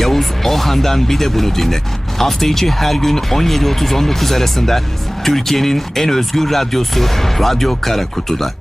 Yavuz Ohan'dan bir de bunu dinle. Hafta içi her gün 17.30-19 arasında Türkiye'nin en özgür radyosu Radyo Karakutu'da.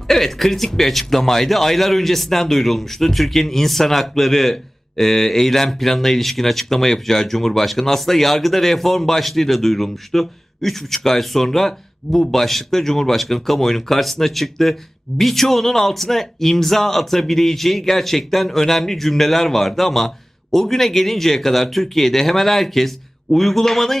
Evet kritik bir açıklamaydı. Aylar öncesinden duyurulmuştu. Türkiye'nin insan hakları e, eylem planına ilişkin açıklama yapacağı Cumhurbaşkanı aslında yargıda reform başlığıyla duyurulmuştu. 3,5 ay sonra bu başlıkla Cumhurbaşkanı kamuoyunun karşısına çıktı. Birçoğunun altına imza atabileceği gerçekten önemli cümleler vardı ama o güne gelinceye kadar Türkiye'de hemen herkes uygulamanın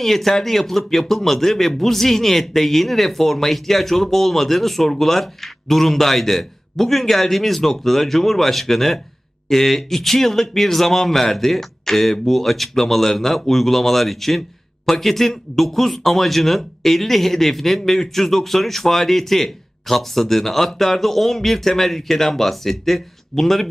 yeterli yapılıp yapılmadığı ve bu zihniyetle yeni reforma ihtiyaç olup olmadığını sorgular durumdaydı. Bugün geldiğimiz noktada Cumhurbaşkanı e, iki yıllık bir zaman verdi e, bu açıklamalarına uygulamalar için. Paketin 9 amacının 50 hedefinin ve 393 faaliyeti kapsadığını aktardı. 11 temel ilkeden bahsetti. Bunları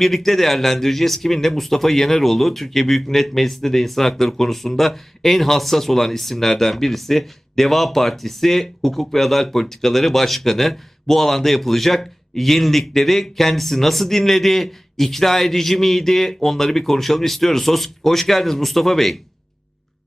birlikte değerlendireceğiz. Kiminle? Mustafa Yeneroğlu. Türkiye Büyük Millet Meclisi'nde de insan hakları konusunda en hassas olan isimlerden birisi. Deva Partisi Hukuk ve Adalet Politikaları Başkanı. Bu alanda yapılacak yenilikleri kendisi nasıl dinledi? İkna edici miydi? Onları bir konuşalım istiyoruz. Hoş, hoş geldiniz Mustafa Bey.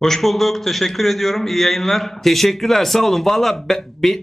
Hoş bulduk. Teşekkür ediyorum. İyi yayınlar. Teşekkürler sağ olun. Valla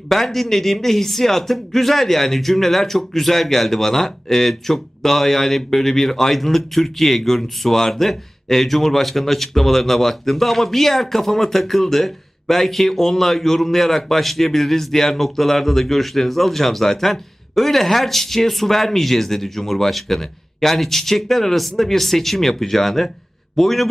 ben dinlediğimde hissiyatım güzel yani cümleler çok güzel geldi bana. Ee, çok daha yani böyle bir aydınlık Türkiye görüntüsü vardı. Ee, Cumhurbaşkanı'nın açıklamalarına baktığımda ama bir yer kafama takıldı. Belki onunla yorumlayarak başlayabiliriz. Diğer noktalarda da görüşlerinizi alacağım zaten. Öyle her çiçeğe su vermeyeceğiz dedi Cumhurbaşkanı. Yani çiçekler arasında bir seçim yapacağını boynu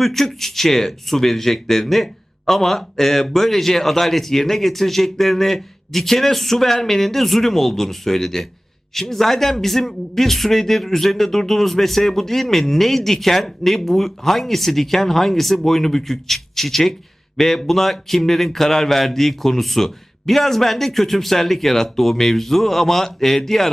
bükük çiçeğe su vereceklerini ama e, böylece adaleti yerine getireceklerini dikene su vermenin de zulüm olduğunu söyledi. Şimdi zaten bizim bir süredir üzerinde durduğumuz mesele bu değil mi? Ne diken ne bu hangisi diken hangisi boynu bükük çiçek ve buna kimlerin karar verdiği konusu. Biraz bende kötümserlik yarattı o mevzu ama e, diğer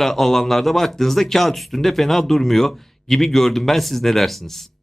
alanlarda baktığınızda kağıt üstünde fena durmuyor gibi gördüm ben siz ne dersiniz?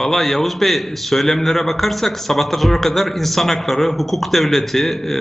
Valla Yavuz Bey söylemlere bakarsak sabahlara kadar insan hakları, hukuk devleti, e,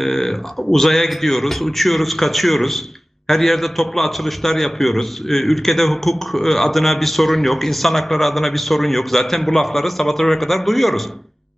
uzaya gidiyoruz, uçuyoruz, kaçıyoruz. Her yerde toplu açılışlar yapıyoruz. E, ülkede hukuk e, adına bir sorun yok, insan hakları adına bir sorun yok. Zaten bu lafları sabahlara kadar duyuyoruz.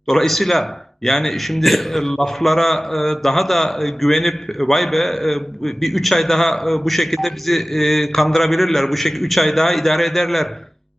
Dolayısıyla yani şimdi e, laflara e, daha da güvenip vay be bir üç ay daha bu şekilde bizi kandırabilirler, bu şekilde üç ay daha idare ederler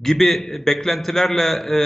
gibi beklentilerle e,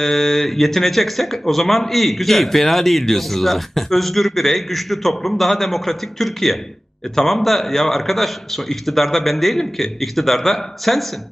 yetineceksek o zaman iyi, güzel. İyi, fena değil diyorsunuz. o zaman. özgür birey, güçlü toplum, daha demokratik Türkiye. E tamam da ya arkadaş iktidarda ben değilim ki. İktidarda sensin.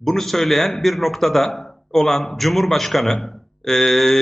Bunu söyleyen bir noktada olan Cumhurbaşkanı e,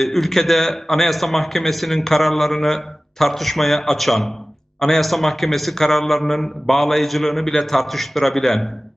ülkede Anayasa Mahkemesi'nin kararlarını tartışmaya açan, Anayasa Mahkemesi kararlarının bağlayıcılığını bile tartıştırabilen,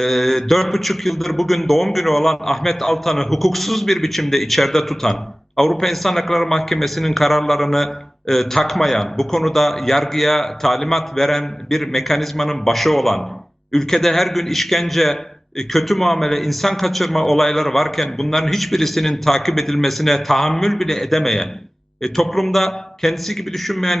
dört buçuk yıldır bugün doğum günü olan Ahmet Altan'ı hukuksuz bir biçimde içeride tutan, Avrupa İnsan Hakları Mahkemesi'nin kararlarını e, takmayan, bu konuda yargıya talimat veren bir mekanizmanın başı olan, ülkede her gün işkence, e, kötü muamele, insan kaçırma olayları varken bunların hiçbirisinin takip edilmesine tahammül bile edemeyen, e, toplumda kendisi gibi düşünmeyen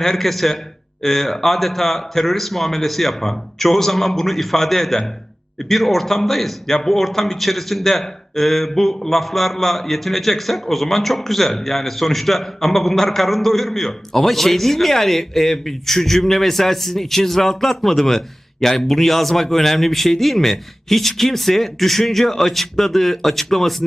herkese e, adeta terörist muamelesi yapan, çoğu zaman bunu ifade eden, bir ortamdayız. Ya bu ortam içerisinde e, bu laflarla yetineceksek o zaman çok güzel. Yani sonuçta ama bunlar karın doyurmuyor. Ama şey değil mi yani e, şu cümle mesela sizin içiniz rahatlatmadı mı? Yani bunu yazmak önemli bir şey değil mi? Hiç kimse düşünce açıkladığı açıklaması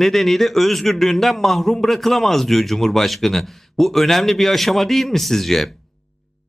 nedeniyle özgürlüğünden mahrum bırakılamaz diyor Cumhurbaşkanı. Bu önemli bir aşama değil mi sizce?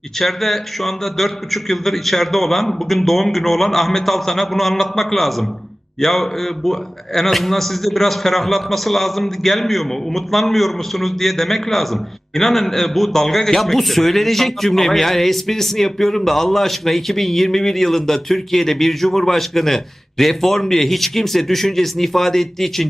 İçeride şu anda dört buçuk yıldır içeride olan, bugün doğum günü olan Ahmet Altan'a bunu anlatmak lazım. Ya e, bu en azından sizde biraz ferahlatması lazım gelmiyor mu? Umutlanmıyor musunuz diye demek lazım. İnanın e, bu dalga geçmek. Ya bu söylenecek cümle mi? Yani esprisini yapıyorum da Allah aşkına 2021 yılında Türkiye'de bir cumhurbaşkanı reform diye hiç kimse düşüncesini ifade ettiği için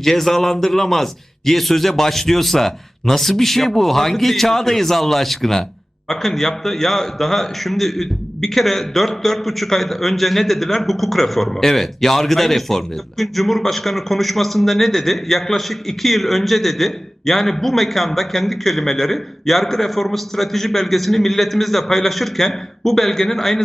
cezalandırılamaz diye söze başlıyorsa nasıl bir şey bu? Hangi çağdayız Allah aşkına? Bakın yaptı ya daha şimdi bir kere 4 dört buçuk ay önce ne dediler? Hukuk reformu. Evet, yargıda Aynı reform dediler. Cumhurbaşkanı konuşmasında ne dedi? Yaklaşık iki yıl önce dedi. Yani bu mekanda kendi kelimeleri yargı reformu strateji belgesini milletimizle paylaşırken bu belgenin aynı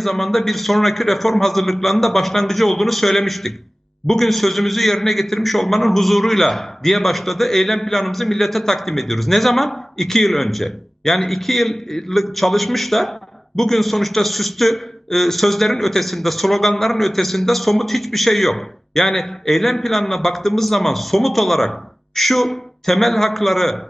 zamanda bir sonraki reform hazırlıklarında başlangıcı olduğunu söylemiştik. Bugün sözümüzü yerine getirmiş olmanın huzuruyla diye başladı. Eylem planımızı millete takdim ediyoruz. Ne zaman? İki yıl önce. Yani iki yıllık çalışmışlar. Bugün sonuçta süslü e, sözlerin ötesinde, sloganların ötesinde somut hiçbir şey yok. Yani eylem planına baktığımız zaman somut olarak şu temel hakları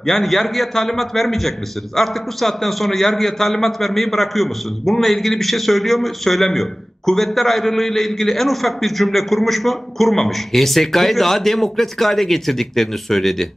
yani yargıya talimat vermeyecek misiniz? Artık bu saatten sonra yargıya talimat vermeyi bırakıyor musunuz? Bununla ilgili bir şey söylüyor mu? Söylemiyor. Kuvvetler ayrılığı ile ilgili en ufak bir cümle kurmuş mu? Kurmamış. HSK'yı daha demokratik hale getirdiklerini söyledi.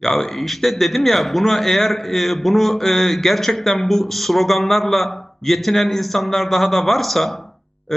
Ya işte dedim ya bunu eğer e, bunu e, gerçekten bu sloganlarla yetinen insanlar daha da varsa e,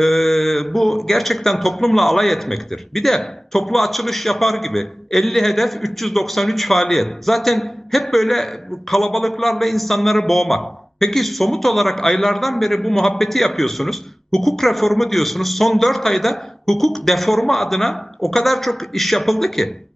bu gerçekten toplumla alay etmektir. Bir de toplu açılış yapar gibi 50 hedef 393 faaliyet. Zaten hep böyle kalabalıklarla insanları boğmak. Peki somut olarak aylardan beri bu muhabbeti yapıyorsunuz. Hukuk reformu diyorsunuz. Son 4 ayda hukuk deformu adına o kadar çok iş yapıldı ki.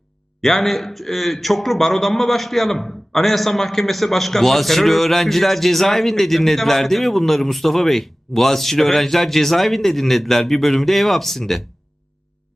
Yani e, çoklu barodan mı başlayalım? Anayasa Mahkemesi Başkanı... Boğaziçi'li öğrenciler cezaevinde dinlediler değil mi bunları Mustafa Bey? Boğaziçi'li Evet. öğrenciler cezaevinde dinlediler. Bir bölümü de ev hapsinde.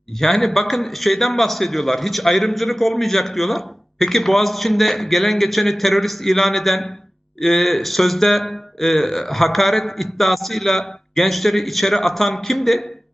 Yani bakın şeyden bahsediyorlar. Hiç ayrımcılık olmayacak diyorlar. Peki Boğaziçi'nde gelen geçeni terörist ilan eden e, sözde e, hakaret iddiasıyla gençleri içeri atan kimdi?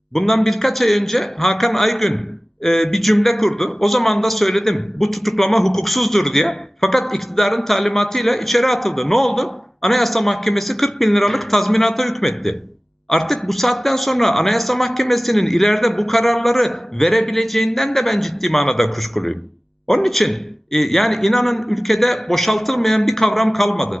Bundan birkaç ay önce Hakan Aygün e, bir cümle kurdu. O zaman da söyledim bu tutuklama hukuksuzdur diye. Fakat iktidarın talimatıyla içeri atıldı. Ne oldu? Anayasa Mahkemesi 40 bin liralık tazminata hükmetti. Artık bu saatten sonra Anayasa Mahkemesi'nin ileride bu kararları verebileceğinden de ben ciddi manada kuşkuluyum. Onun için e, yani inanın ülkede boşaltılmayan bir kavram kalmadı.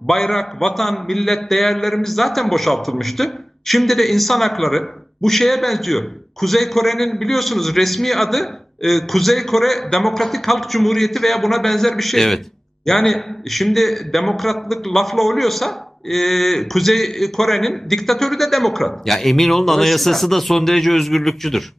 Bayrak, vatan, millet değerlerimiz zaten boşaltılmıştı. Şimdi de insan hakları bu şeye benziyor. Kuzey Kore'nin biliyorsunuz resmi adı e, Kuzey Kore Demokratik Halk Cumhuriyeti veya buna benzer bir şey. Evet. Yani şimdi demokratlık lafla oluyorsa e, Kuzey Kore'nin diktatörü de demokrat. Ya emin olun anayasası da son derece özgürlükçüdür.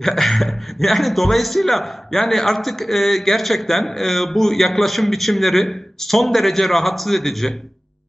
yani dolayısıyla yani artık e, gerçekten e, bu yaklaşım biçimleri son derece rahatsız edici.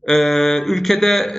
E, ülkede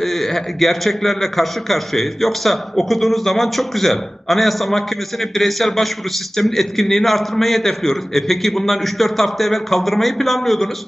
e, gerçeklerle karşı karşıyayız. Yoksa okuduğunuz zaman çok güzel. Anayasa Mahkemesi'ne bireysel başvuru sisteminin etkinliğini artırmayı hedefliyoruz. E peki bundan 3-4 hafta evvel kaldırmayı planlıyordunuz.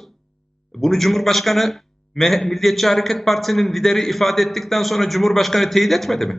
Bunu Cumhurbaşkanı Milliyetçi Hareket Partisi'nin lideri ifade ettikten sonra Cumhurbaşkanı teyit etmedi mi?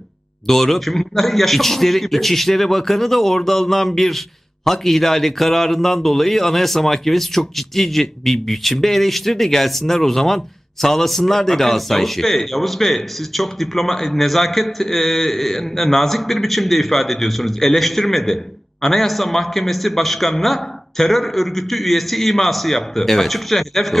Doğru. Şimdi bunları İçişleri, gibi. İçişleri Bakanı da orada alınan bir hak ihlali kararından dolayı Anayasa Mahkemesi çok ciddi bir biçimde eleştirdi. Gelsinler o zaman sağlasınlar dedi asayişi. Yavuz Bey, Yavuz Bey siz çok diploma, nezaket e, nazik bir biçimde ifade ediyorsunuz. Eleştirmedi. Anayasa Mahkemesi Başkanı'na terör örgütü üyesi iması yaptı. Evet, Açıkça hedef doğru.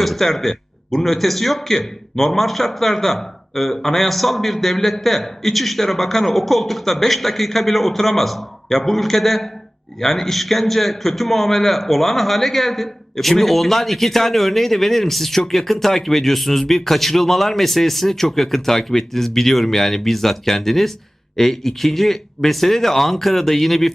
gösterdi. Bunun ötesi yok ki. Normal şartlarda e, anayasal bir devlette İçişleri Bakanı o koltukta 5 dakika bile oturamaz. Ya bu ülkede yani işkence, kötü muamele olağan hale geldi. E, Şimdi ondan iki tane örneği de verelim. Siz çok yakın takip ediyorsunuz. Bir kaçırılmalar meselesini çok yakın takip ettiniz biliyorum yani bizzat kendiniz. E, ikinci mesele de Ankara'da yine bir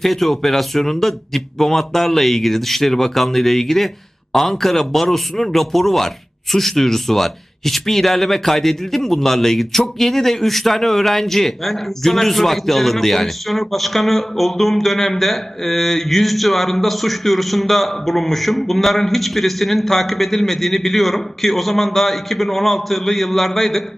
FETÖ operasyonunda diplomatlarla ilgili, Dışişleri Bakanlığı ile ilgili Ankara Barosu'nun raporu var. Suç duyurusu var. Hiçbir ilerleme kaydedildi mi bunlarla ilgili? Çok yeni de 3 tane öğrenci Ben gündüz vakti alındı yani. Komisyonu başkanı olduğum dönemde e, 100 civarında suç duyurusunda bulunmuşum. Bunların hiçbirisinin takip edilmediğini biliyorum ki o zaman daha 2016'lı yıllardaydık.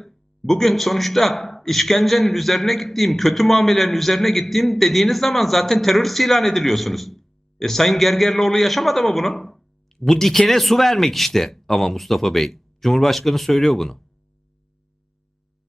Bugün sonuçta işkencenin üzerine gittiğim, kötü muamelenin üzerine gittiğim dediğiniz zaman zaten terörist ilan ediliyorsunuz. E, Sayın Gergerlioğlu yaşamadı mı bunu? Bu dikene su vermek işte ama Mustafa Bey. Cumhurbaşkanı söylüyor bunu.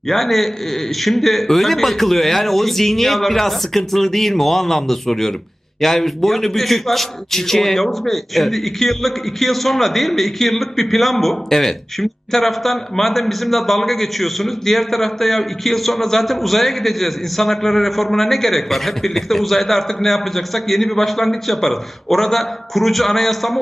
Yani e, şimdi... Öyle tabii bakılıyor yani o zihniyet biraz sıkıntılı değil mi? O anlamda soruyorum. Yani boynu Ya bükük var, çiçeğe. Yavuz Bey şimdi iki yıllık iki yıl sonra değil mi? İki yıllık bir plan bu. Evet. Şimdi bir taraftan madem bizimle dalga geçiyorsunuz diğer tarafta ya iki yıl sonra zaten uzaya gideceğiz. İnsan hakları reformuna ne gerek var? Hep birlikte uzayda artık ne yapacaksak yeni bir başlangıç yaparız. Orada kurucu anayasa mı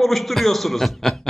oluşturuyorsunuz?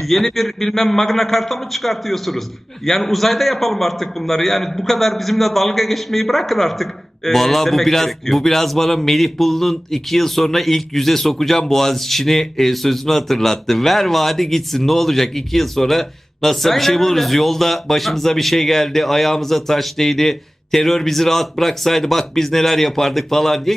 yeni bir bilmem magna karta mı çıkartıyorsunuz? Yani uzayda yapalım artık bunları. Yani bu kadar bizimle dalga geçmeyi bırakın artık. E, Vallahi bu biraz gerekiyor. bu biraz bana Melih Bulu'nun iki yıl sonra ilk yüze sokacağım Boğaziçi'ni e, sözünü hatırlattı. Ver vadi gitsin ne olacak iki yıl sonra nasıl bir şey buluruz. öyle. Yolda başımıza bir şey geldi ayağımıza taş değdi. Terör bizi rahat bıraksaydı bak biz neler yapardık falan diye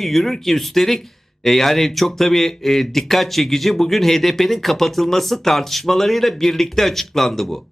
yürür ki üstelik E, yani çok tabii e, dikkat çekici. Bugün HDP'nin kapatılması tartışmalarıyla birlikte açıklandı bu.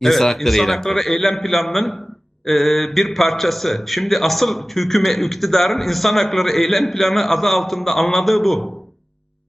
İnsan evet, hakları insan eylem. hakları eylem planının e, bir parçası. Şimdi asıl hükümet iktidarın insan hakları eylem planı adı altında anladığı bu.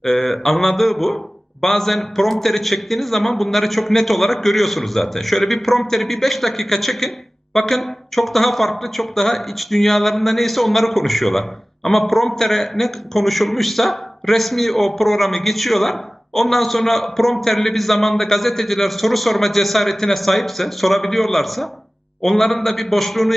E, anladığı bu. Bazen prompteri çektiğiniz zaman bunları çok net olarak görüyorsunuz zaten. Şöyle bir prompteri bir 5 dakika çekin. Bakın çok daha farklı, çok daha iç dünyalarında neyse onları konuşuyorlar. Ama promptere ne konuşulmuşsa resmi o programı geçiyorlar. Ondan sonra prompterli bir zamanda gazeteciler soru sorma cesaretine sahipse, sorabiliyorlarsa, onların da bir boşluğunu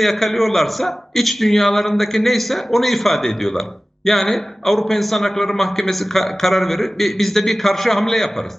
yakalıyorlarsa iç dünyalarındaki neyse onu ifade ediyorlar. Yani Avrupa İnsan Hakları Mahkemesi ka- karar verir, bi- biz de bir karşı hamle yaparız.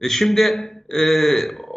E şimdi e,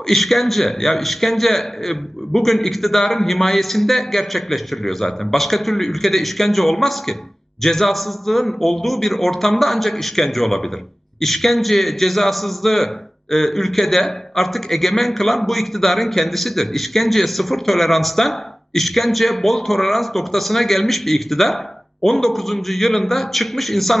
işkence, ya işkence e, bugün iktidarın himayesinde gerçekleştiriliyor zaten. Başka türlü ülkede işkence olmaz ki. Cezasızlığın olduğu bir ortamda ancak işkence olabilir. İşkence, cezasızlığı e, ülkede artık egemen kılan bu iktidarın kendisidir. İşkenceye sıfır toleranstan işkenceye bol tolerans noktasına gelmiş bir iktidar. 19. yılında çıkmış insan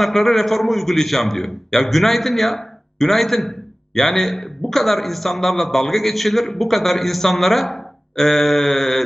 hakları reformu uygulayacağım diyor. Ya günaydın ya, günaydın. Yani bu kadar insanlarla dalga geçilir, bu kadar insanlara e,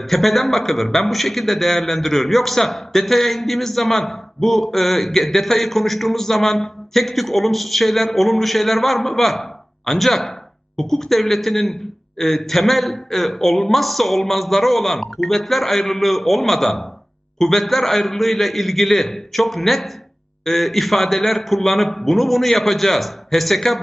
tepeden bakılır. Ben bu şekilde değerlendiriyorum. Yoksa detaya indiğimiz zaman, bu e, detayı konuştuğumuz zaman tek tük olumsuz şeyler, olumlu şeyler var mı? Var. Ancak hukuk devletinin e, temel e, olmazsa olmazları olan kuvvetler ayrılığı olmadan, kuvvetler ayrılığı ile ilgili çok net e, ifadeler kullanıp bunu bunu yapacağız. HSK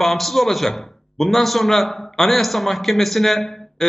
bağımsız olacak. Bundan sonra Anayasa Mahkemesi'ne e,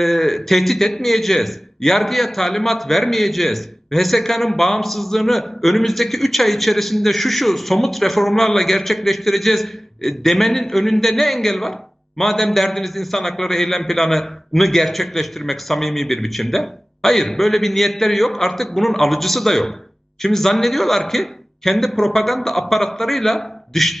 tehdit etmeyeceğiz. Yargıya talimat vermeyeceğiz. HSK'nın bağımsızlığını önümüzdeki 3 ay içerisinde şu şu somut reformlarla gerçekleştireceğiz e, demenin önünde ne engel var? Madem derdiniz insan hakları eylem planını gerçekleştirmek samimi bir biçimde. Hayır böyle bir niyetleri yok artık bunun alıcısı da yok. Şimdi zannediyorlar ki kendi propaganda aparatlarıyla dış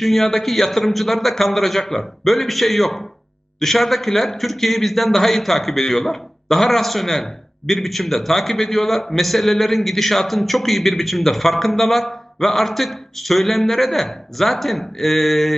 dünyadaki yatırımcıları da kandıracaklar. Böyle bir şey yok. Dışarıdakiler Türkiye'yi bizden daha iyi takip ediyorlar. Daha rasyonel bir biçimde takip ediyorlar. Meselelerin gidişatın çok iyi bir biçimde farkındalar ve artık söylemlere de zaten e,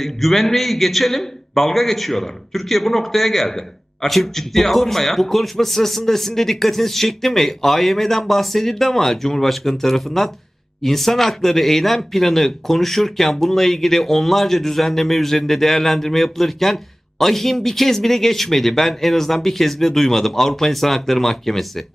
güvenmeyi geçelim dalga geçiyorlar. Türkiye bu noktaya geldi. Artık Şimdi ciddiye bu, konuş- bu konuşma sırasında sizin de dikkatinizi çekti mi? AYM'den bahsedildi ama Cumhurbaşkanı tarafından insan hakları eylem planı konuşurken bununla ilgili onlarca düzenleme üzerinde değerlendirme yapılırken ahim bir kez bile geçmedi. Ben en azından bir kez bile duymadım. Avrupa İnsan Hakları Mahkemesi.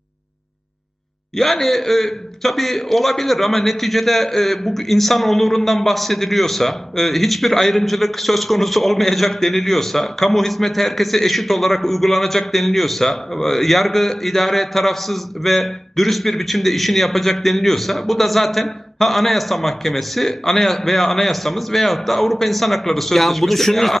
Yani e, tabii olabilir ama neticede e, bu insan onurundan bahsediliyorsa, e, hiçbir ayrımcılık söz konusu olmayacak deniliyorsa, kamu hizmeti herkese eşit olarak uygulanacak deniliyorsa, e, yargı idare tarafsız ve dürüst bir biçimde işini yapacak deniliyorsa, bu da zaten ha Anayasa Mahkemesi anaya veya anayasamız veyahut da Avrupa İnsan Hakları Sözleşmesi. bunu şunu- veya-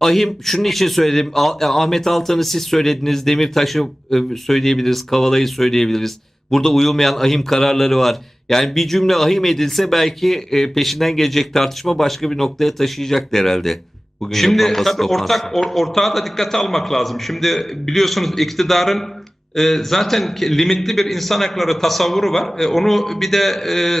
Ahim şunun için söyledim. Ah- Ahmet Altan'ı siz söylediniz. Demirtaş'ı e, söyleyebiliriz. Kavala'yı söyleyebiliriz. Burada uyulmayan ahim kararları var. Yani bir cümle ahim edilse belki e, peşinden gelecek tartışma başka bir noktaya taşıyacaktı herhalde. Bugün Şimdi tabii ortak or, ortağı da dikkate almak lazım. Şimdi biliyorsunuz iktidarın e, zaten limitli bir insan hakları tasavvuru var. E, onu bir de e,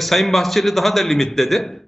Sayın Bahçeli daha da limitledi.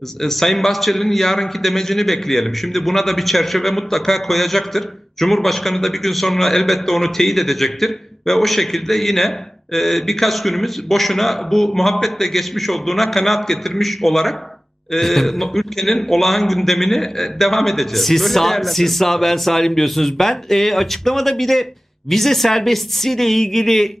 E, Sayın Bahçeli'nin yarınki demecini bekleyelim. Şimdi buna da bir çerçeve mutlaka koyacaktır. Cumhurbaşkanı da bir gün sonra elbette onu teyit edecektir ve o şekilde yine e, birkaç günümüz boşuna bu muhabbetle geçmiş olduğuna kanaat getirmiş olarak e, ülkenin olağan gündemini e, devam edeceğiz. Siz Böyle sağ, siz sağ ben salim diyorsunuz. Ben e, açıklamada bir de vize serbestisiyle ilgili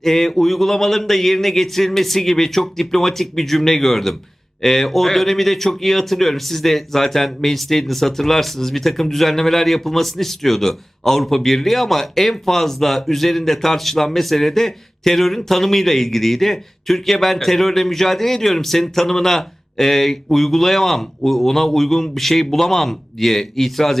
e, uygulamaların da yerine getirilmesi gibi çok diplomatik bir cümle gördüm. E, o Evet. dönemi de çok iyi hatırlıyorum. Siz de zaten meclisteydiniz hatırlarsınız. Bir takım düzenlemeler yapılmasını istiyordu Avrupa Birliği ama en fazla üzerinde tartışılan mesele de terörün tanımıyla ilgiliydi. Türkiye ben Evet. terörle mücadele ediyorum. Senin tanımına e, uygulayamam, ona uygun bir şey bulamam diye itiraz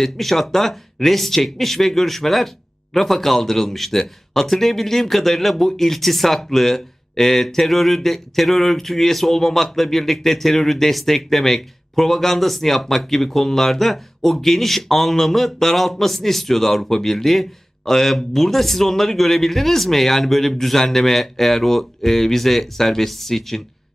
etmiş. Hatta res çekmiş ve görüşmeler rafa kaldırılmıştı. Hatırlayabildiğim kadarıyla bu iltisaklı, e, terörü de- terör örgütü üyesi olmamakla birlikte terörü desteklemek, propagandasını yapmak gibi konularda o geniş anlamı daraltmasını istiyordu Avrupa Birliği. E, burada siz onları görebildiniz mi? Yani böyle bir düzenleme eğer o e, vize serbestisi için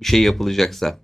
bir şey yapılacaksa.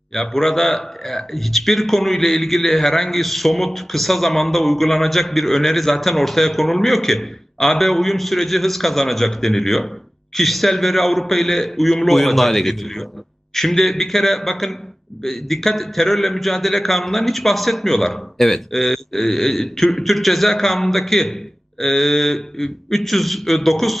Ya burada e, hiçbir konuyla ilgili herhangi somut kısa zamanda uygulanacak bir öneri zaten ortaya konulmuyor ki. AB uyum süreci hız kazanacak deniliyor. Kişisel veri Avrupa ile uyumlu, Uyumlu olacak hale deniliyor. Şimdi bir kere bakın e, dikkat terörle mücadele kanunundan hiç bahsetmiyorlar. Evet. E, e, Tür- Türk Ceza Kanunu'ndaki 309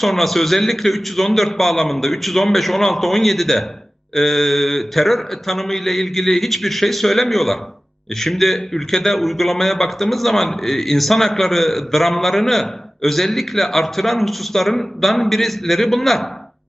sonrası özellikle 314 bağlamında 315, 16, 17'de e, terör tanımı ile ilgili hiçbir şey söylemiyorlar. E, Şimdi ülkede uygulamaya baktığımız zaman e, insan hakları dramlarını özellikle artıran hususlarından birileri bunlar.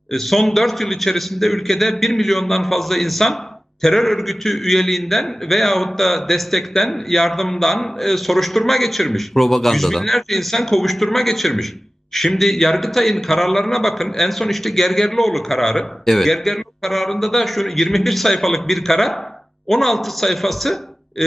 E, Son 4 yıl içerisinde ülkede 1 milyondan fazla insan terör örgütü üyeliğinden veyahut da destekten, yardımdan e, soruşturma geçirmiş. Yüz Propagandadan. binlerce insan kovuşturma geçirmiş. Şimdi Yargıtay'ın kararlarına bakın. En son işte Gergerlioğlu kararı. Evet. Gergerlioğlu kararında da şu 21 sayfalık bir karar, 16 sayfası e,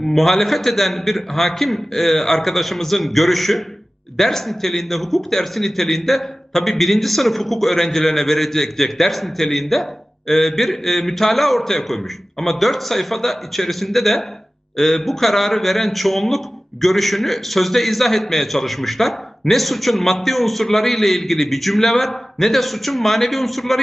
muhalefet eden bir hakim e, arkadaşımızın görüşü ders niteliğinde, hukuk dersi niteliğinde tabii birinci sınıf hukuk öğrencilerine verilecek ders niteliğinde e, bir e, mütalaa ortaya koymuş. Ama 4 sayfada içerisinde de e, bu kararı veren çoğunluk görüşünü sözde izah etmeye çalışmışlar. Ne suçun maddi unsurları ile ilgili bir cümle var ne de suçun manevi unsurları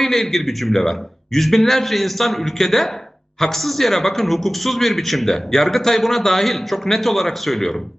ile ilgili bir cümle var. Yüz binlerce insan ülkede haksız yere bakın hukuksuz bir biçimde Yargıtay buna dahil çok net olarak söylüyorum.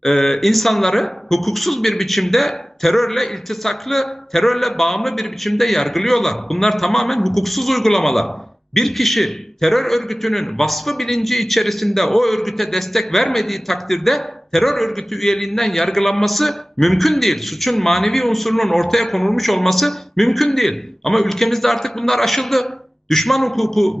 Ee, insanları hukuksuz bir biçimde terörle iltisaklı, terörle bağımlı bir biçimde yargılıyorlar. Bunlar tamamen hukuksuz uygulamalar. Bir kişi terör örgütünün vasfı bilinci içerisinde o örgüte destek vermediği takdirde terör örgütü üyeliğinden yargılanması mümkün değil. Suçun manevi unsurunun ortaya konulmuş olması mümkün değil. Ama ülkemizde artık bunlar aşıldı. Düşman hukuku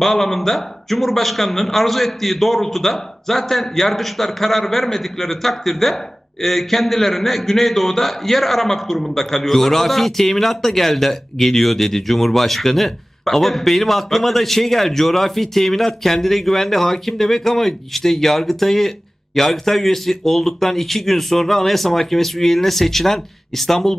bağlamında Cumhurbaşkanı'nın arzu ettiği doğrultuda zaten yargıçlar karar vermedikleri takdirde e, kendilerine Güneydoğu'da yer aramak durumunda kalıyorlar. O da- Coğrafi teminat da geldi geliyor dedi Cumhurbaşkanı. Bakın, ama benim aklıma bakın. da şey geldi. Coğrafi teminat kendine güvende hakim demek ama işte Yargıtay'ı Yargıtay üyesi olduktan iki gün sonra Anayasa Mahkemesi üyeliğine seçilen İstanbul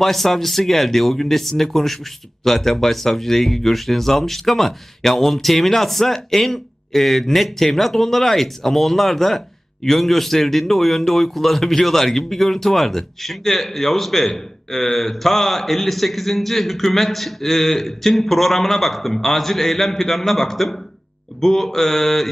Başsavcısı geldi. O gün de sizinle konuşmuştuk zaten Başsavcı ile ilgili görüşlerinizi almıştık ama ya onun teminatsa en e, net teminat onlara ait. Ama onlar da yön gösterildiğinde o yönde oy kullanabiliyorlar gibi bir görüntü vardı. Şimdi Yavuz Bey, e, ta 58. hükümetin programına baktım, acil eylem planına baktım. Bu e,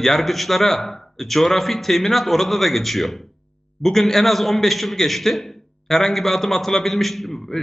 yargıçlara coğrafi teminat orada da geçiyor. Bugün en az 15 yıl geçti. Herhangi bir adım atılabilmiş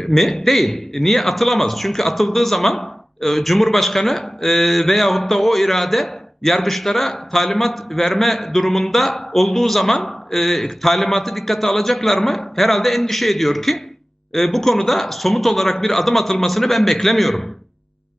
mi? Değil. Niye atılamaz? Çünkü atıldığı zaman e, Cumhurbaşkanı e, veyahut da o irade yargıçlara talimat verme durumunda olduğu zaman e, talimatı dikkate alacaklar mı? Herhalde endişe ediyor ki e, bu konuda somut olarak bir adım atılmasını ben beklemiyorum.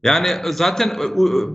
Yani zaten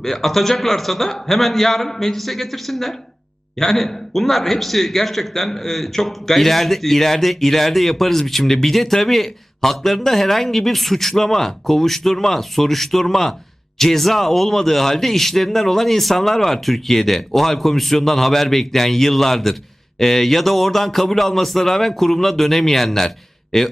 e, atacaklarsa da hemen yarın meclise getirsinler. Yani bunlar hepsi gerçekten e, çok gayri İleride ciddi. ileride ileride yaparız biçimde. Bir de tabii haklarında herhangi bir suçlama, kovuşturma, soruşturma, ceza olmadığı halde işlerinden olan insanlar var Türkiye'de. O hal komisyonundan haber bekleyen yıllardır. Ee, ya da oradan kabul almasına rağmen kurumuna dönemeyenler. Ee,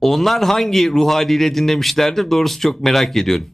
onlar hangi ruh haliyle dinlemişlerdir? Doğrusu çok merak ediyorum.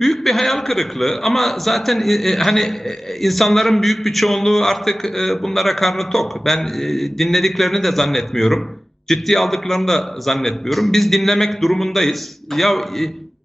Büyük bir hayal kırıklığı ama zaten e, e, hani e, insanların büyük bir çoğunluğu artık e, bunlara karnı tok. Ben e, dinlediklerini de zannetmiyorum. Ciddi aldıklarını da zannetmiyorum. Biz dinlemek durumundayız. Ya e,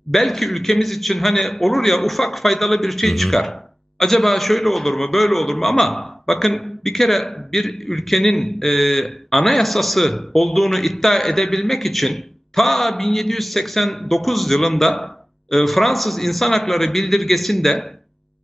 belki ülkemiz için hani olur ya ufak faydalı bir şey çıkar. Acaba şöyle olur mu, böyle olur mu? Ama bakın bir kere bir ülkenin e, anayasası olduğunu iddia edebilmek için ta 1789 yılında e, Fransız İnsan Hakları Bildirgesi'nde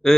e,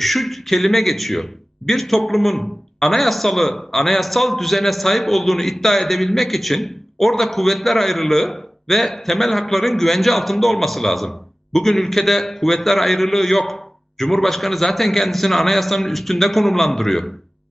şu kelime geçiyor. Bir toplumun anayasalı, anayasal düzene sahip olduğunu iddia edebilmek için orada kuvvetler ayrılığı ve temel hakların güvence altında olması lazım. Bugün ülkede kuvvetler ayrılığı yok. Cumhurbaşkanı zaten kendisini anayasanın üstünde konumlandırıyor.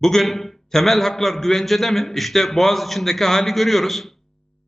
Bugün temel haklar güvencede mi? İşte Boğaz içindeki hali görüyoruz.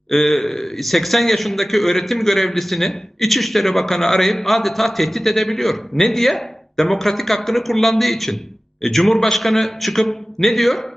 Ee, 80 yaşındaki öğretim görevlisini İçişleri Bakanı arayıp adeta tehdit edebiliyor. Ne diye? Demokratik hakkını kullandığı için. E, Cumhurbaşkanı çıkıp ne diyor?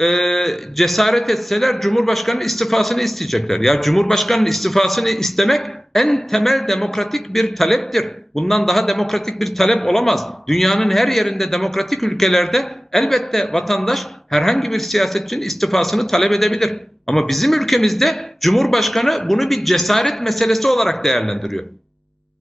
E, cesaret etseler Cumhurbaşkanı'nın istifasını isteyecekler. Ya Cumhurbaşkanı'nın istifasını istemek en temel demokratik bir taleptir. Bundan daha demokratik bir talep olamaz. Dünyanın her yerinde demokratik ülkelerde elbette vatandaş herhangi bir siyasetçinin istifasını talep edebilir. Ama bizim ülkemizde Cumhurbaşkanı bunu bir cesaret meselesi olarak değerlendiriyor.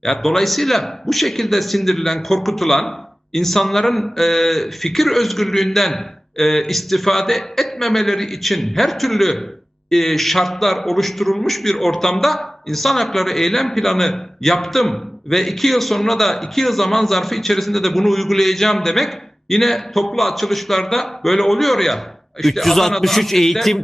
Ya dolayısıyla bu şekilde sindirilen, korkutulan insanların e, fikir özgürlüğünden e, istifade etmemeleri için her türlü e, şartlar oluşturulmuş bir ortamda insan hakları eylem planı yaptım ve iki yıl sonra da iki yıl zaman zarfı içerisinde de bunu uygulayacağım demek yine toplu açılışlarda böyle oluyor ya. İşte 363 Adana'da, eğitim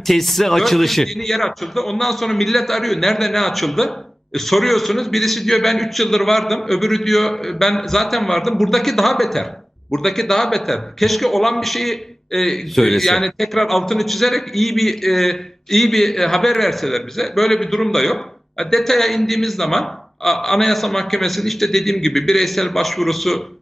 tesisi açılışı. Yeni yer açıldı. Ondan sonra millet arıyor. Nerede ne açıldı? E, soruyorsunuz. Birisi diyor ben 3 yıldır vardım. Öbürü diyor ben zaten vardım. Buradaki daha beter. Buradaki daha beter. Keşke olan bir şeyi e, Söylese. yani tekrar altını çizerek iyi bir e, iyi bir e, haber verseler bize. Böyle bir durum da yok. Detaya indiğimiz zaman Anayasa Mahkemesi'nin işte dediğim gibi bireysel başvurusu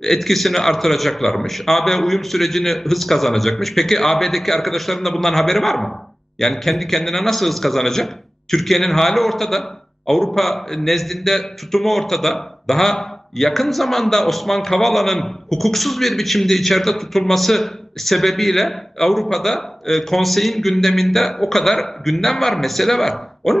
etkisini artıracaklarmış. AB uyum sürecini hız kazanacakmış. Peki AB'deki arkadaşların da bundan haberi var mı? Yani kendi kendine nasıl hız kazanacak? Türkiye'nin hali ortada. Avrupa nezdinde tutumu ortada. Daha yakın zamanda Osman Kavala'nın hukuksuz bir biçimde içeride tutulması sebebiyle Avrupa'da e, konseyin gündeminde o kadar gündem var, mesele var. Onun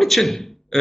için e,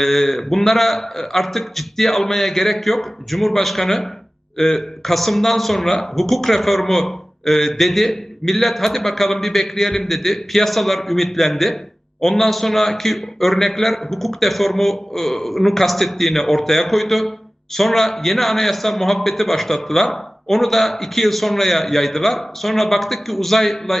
bunlara artık ciddiye almaya gerek yok. Cumhurbaşkanı e, Kasım'dan sonra hukuk reformu e, dedi. Millet hadi bakalım bir bekleyelim dedi. Piyasalar ümitlendi. Ondan sonraki örnekler hukuk deformunu kastettiğini ortaya koydu. Sonra yeni anayasa muhabbeti başlattılar. Onu da iki yıl sonraya yaydılar. Sonra baktık ki uzayla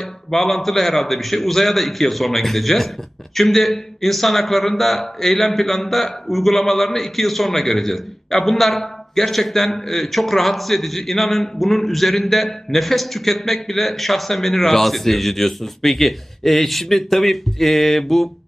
bağlantılı herhalde bir şey. Uzaya da iki yıl sonra gideceğiz. Şimdi insan haklarında eylem planında uygulamalarını iki yıl sonra göreceğiz. Ya bunlar gerçekten e, çok rahatsız edici. İnanın bunun üzerinde nefes tüketmek bile şahsen beni rahatsız, Rahatsız ediyor. edici diyorsunuz. Peki e, şimdi tabii e, bu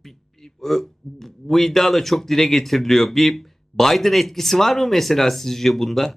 bu iddia da çok dile getiriliyor. Bir Biden etkisi var mı mesela sizce bunda?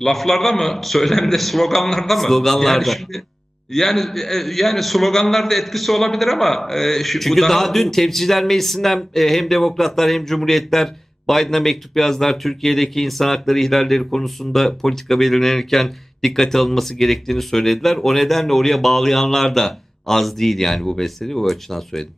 Laflarda mı, söylemde, sloganlarda mı? Sloganlarda. Yani şimdi yani e, yani sloganlarda etkisi olabilir ama e, şu, Çünkü bu daha, dün Temsilciler Meclisi'nden e, hem Demokratlar hem Cumhuriyetler Biden'a mektup yazdılar. Türkiye'deki insan hakları ihlalleri konusunda politika belirlenirken dikkate alınması gerektiğini söylediler. O nedenle oraya bağlayanlar da az değil yani bu meseleyi. O açıdan söyledim.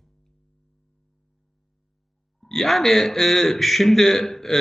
Yani e, şimdi e,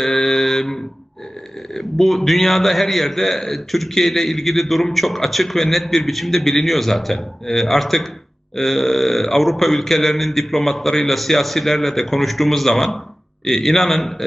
bu dünyada her yerde Türkiye ile ilgili durum çok açık ve net bir biçimde biliniyor zaten. E, artık e, Avrupa ülkelerinin diplomatlarıyla, siyasilerle de konuştuğumuz zaman e, inanın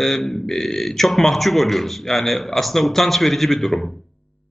e, çok mahcup oluyoruz. Yani aslında utanç verici bir durum.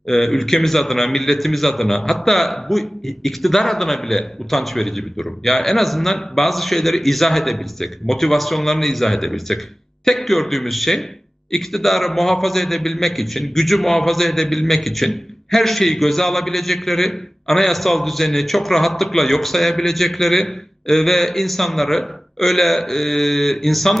E, ülkemiz adına, milletimiz adına, hatta bu iktidar adına bile utanç verici bir durum. Ya yani en azından bazı şeyleri izah edebilsek, motivasyonlarını izah edebilsek. Tek gördüğümüz şey iktidarı muhafaza edebilmek için, gücü muhafaza edebilmek için her şeyi göze alabilecekleri, anayasal düzeni çok rahatlıkla yok sayabilecekleri e, ve insanları öyle e, insan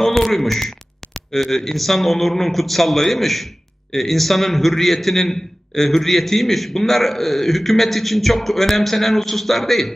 onuruymuş, e, insan onurunun kutsallığıymış, e, insanın hürriyetinin e, hürriyetiymiş. Bunlar e, hükümet için çok önemsenen hususlar değil.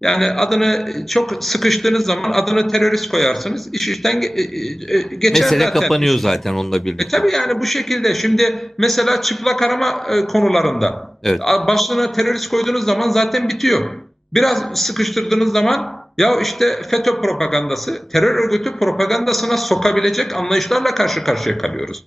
Yani adını çok sıkıştığınız zaman adını terörist koyarsınız. İş işten e, e, geçer Mesele zaten. kapanıyor zaten onunla birlikte. E tabii yani bu şekilde şimdi mesela çıplak arama e, konularında Evet. başlığına terörist koyduğunuz zaman zaten bitiyor. Biraz sıkıştırdığınız zaman ya işte FETÖ propagandası, terör örgütü propagandasına sokabilecek anlayışlarla karşı karşıya kalıyoruz.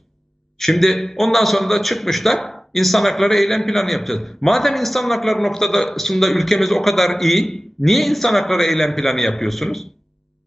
Şimdi ondan sonra da çıkmışlar insan hakları eylem planı yapacağız. Madem insan hakları noktasında ülkemiz o kadar iyi, niye insan hakları eylem planı yapıyorsunuz?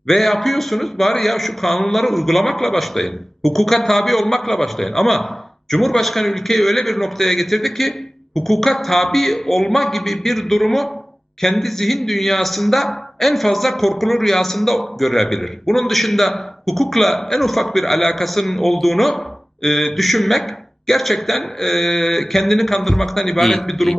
Ve yapıyorsunuz bari ya şu kanunları uygulamakla başlayın. Hukuka tabi olmakla başlayın. Ama Cumhurbaşkanı ülkeyi öyle bir noktaya getirdi ki hukuka tabi olma gibi bir durumu kendi zihin dünyasında en fazla korkulu rüyasında görebilir. Bunun dışında hukukla en ufak bir alakasının olduğunu e, düşünmek gerçekten e, kendini kandırmaktan ibaret bir durum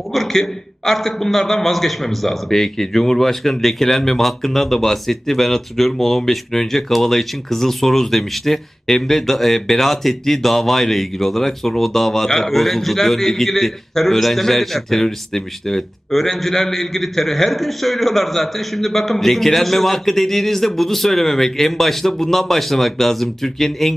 olur ki artık bunlardan vazgeçmemiz lazım. Peki Cumhurbaşkanı lekelenmeme hakkından da bahsetti. Ben hatırlıyorum 10-15 gün önce Kavala için Kızıl Soroz demişti. Hem de da, e, beraat ettiği davayla ilgili olarak sonra o davada Ya bozuldu, döndü ilgili gitti. Öğrenciler için terörist demişti evet. Öğrencilerle ilgili terör her gün söylüyorlar zaten. Şimdi bakın Lekelenmeme hakkı dediğinizde bunu söylememek. En başta bundan başlamak lazım. Türkiye'nin en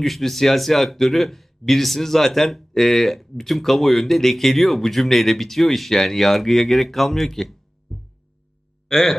güçlü siyasi aktörü birisini zaten e, bütün kamuoyu önünde lekeliyor. Bu cümleyle bitiyor iş yani. Yargıya gerek kalmıyor ki. Evet.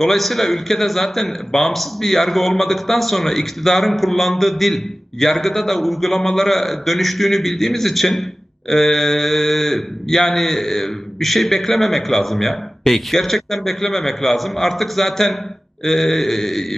Dolayısıyla ülkede zaten bağımsız bir yargı olmadıktan sonra iktidarın kullandığı dil yargıda da uygulamalara dönüştüğünü bildiğimiz için eee, yani eee, bir şey beklememek lazım ya. Peki. Gerçekten beklememek lazım. Artık zaten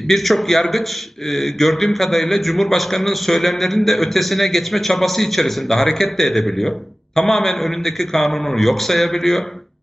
birçok yargıç eee, gördüğüm kadarıyla Cumhurbaşkanı'nın söylemlerinin de ötesine geçme çabası içerisinde hareket de edebiliyor. Tamamen önündeki kanunu yok sayabiliyor.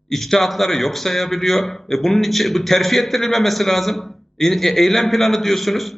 İçtihatları yok sayabiliyor. E, bunun için bu terfi ettirilmemesi lazım. E, e, eylem planı diyorsunuz.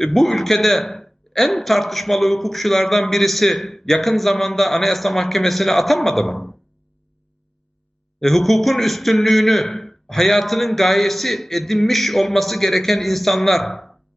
E, bu ülkede en tartışmalı hukukçulardan birisi yakın zamanda Anayasa Mahkemesi'ne atanmadı mı? E, hukukun üstünlüğünü hayatının gayesi edinmiş olması gereken insanlar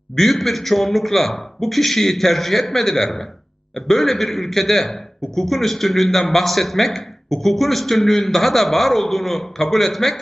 büyük bir çoğunlukla bu kişiyi tercih etmediler mi? E, Böyle bir ülkede hukukun üstünlüğünden bahsetmek, hukukun üstünlüğün daha da var olduğunu kabul etmek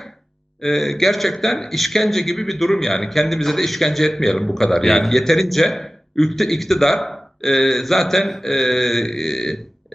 e, gerçekten işkence gibi bir durum yani. Kendimize de işkence etmeyelim bu kadar. Yani yeterince ülke iktidar e, zaten e,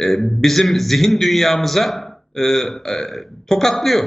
e, bizim zihin dünyamıza e, e, tokatlıyor.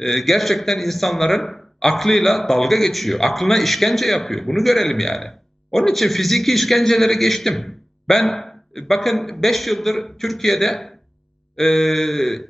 E, gerçekten insanların aklıyla dalga geçiyor. Aklına işkence yapıyor. Bunu görelim yani. Onun için fiziki işkencelere geçtim. Ben bakın 5 yıldır Türkiye'de e,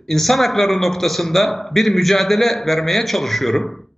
insan hakları noktasında bir mücadele vermeye çalışıyorum.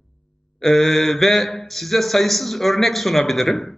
E, ve size sayısız örnek sunabilirim.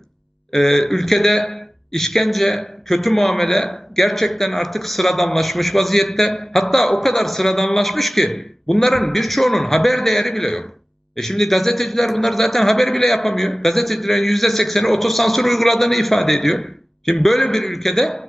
E, ülkede işkence, kötü muamele gerçekten artık sıradanlaşmış vaziyette. Hatta o kadar sıradanlaşmış ki bunların birçoğunun haber değeri bile yok. E şimdi gazeteciler bunlar zaten haber bile yapamıyor. Gazetecilerin %80'i otosansür uyguladığını ifade ediyor. Şimdi böyle bir ülkede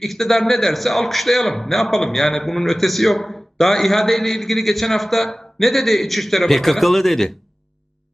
iktidar ne derse alkışlayalım. Ne yapalım? Yani bunun ötesi yok. Daha ihadeyle ilgili geçen hafta ne dedi İçişleri Bakanı? PKK'lı dedi.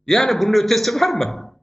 Yani bunun ötesi var mı?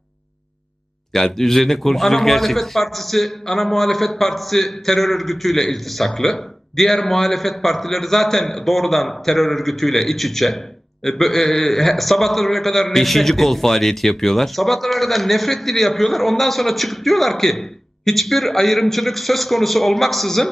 Yani üzerine Ana konuşulur gerçek. muhalefet partisi, ana muhalefet partisi terör örgütüyle iltisaklı. Diğer muhalefet partileri zaten doğrudan terör örgütüyle iç içe. E, e, sabahlara kadar nefret Beşinci kol faaliyeti yapıyorlar. Sabahlara kadar nefret dili yapıyorlar. Ondan sonra çıkıp diyorlar ki hiçbir ayrımcılık söz konusu olmaksızın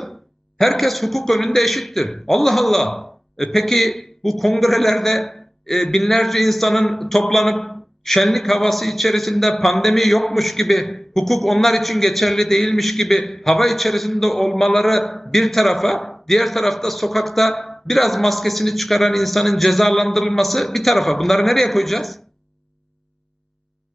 herkes hukuk önünde eşittir. Allah Allah. E peki bu kongrelerde e, binlerce insanın toplanıp şenlik havası içerisinde pandemi yokmuş gibi, hukuk onlar için geçerli değilmiş gibi hava içerisinde olmaları bir tarafa, diğer tarafta sokakta biraz maskesini çıkaran insanın cezalandırılması bir tarafa. Bunları nereye koyacağız?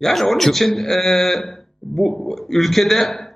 Yani onun Çok- için e, bu ülkede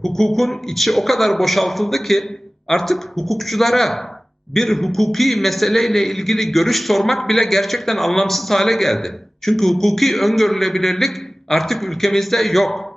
hukukun içi o kadar boşaltıldı ki artık hukukçulara bir hukuki meseleyle ilgili görüş sormak bile gerçekten anlamsız hale geldi. Çünkü hukuki öngörülebilirlik artık ülkemizde yok.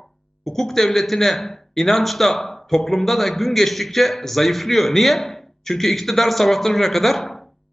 Hukuk devletine inanç da toplumda da gün geçtikçe zayıflıyor. Niye? Çünkü iktidar sabahtan kadar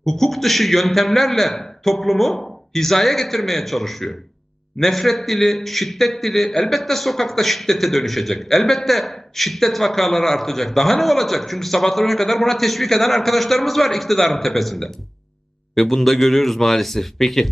hukuk dışı yöntemlerle toplumu hizaya getirmeye çalışıyor. Nefret dili, şiddet dili elbette sokakta şiddete dönüşecek. Elbette şiddet vakaları artacak. Daha ne olacak? Çünkü sabahlara kadar buna teşvik eden arkadaşlarımız var iktidarın tepesinde. Ve bunu da görüyoruz maalesef. Peki.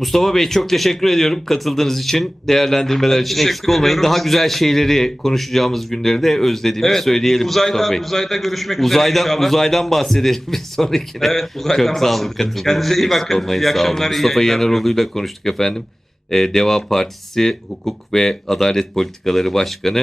Mustafa Bey çok teşekkür ediyorum katıldığınız için, değerlendirmeler için Teşekkür eksik olmayın. ediyorum. Daha güzel şeyleri konuşacağımız günleri de özlediğimizi söyleyelim Mustafa uzayda, Bey. uzayda görüşmek üzere Uzaydan inşallah. uzaydan bahsedelim bir sonrakine. Evet uzaydan Çok sağ olun katıldığınız Kendinize iyi Eksik bakın. olmayın, İyi akşamlar. Mustafa yayınlar. Yeneroğlu ile konuştuk efendim. Ee, Deva Partisi Hukuk ve Adalet Politikaları Başkanı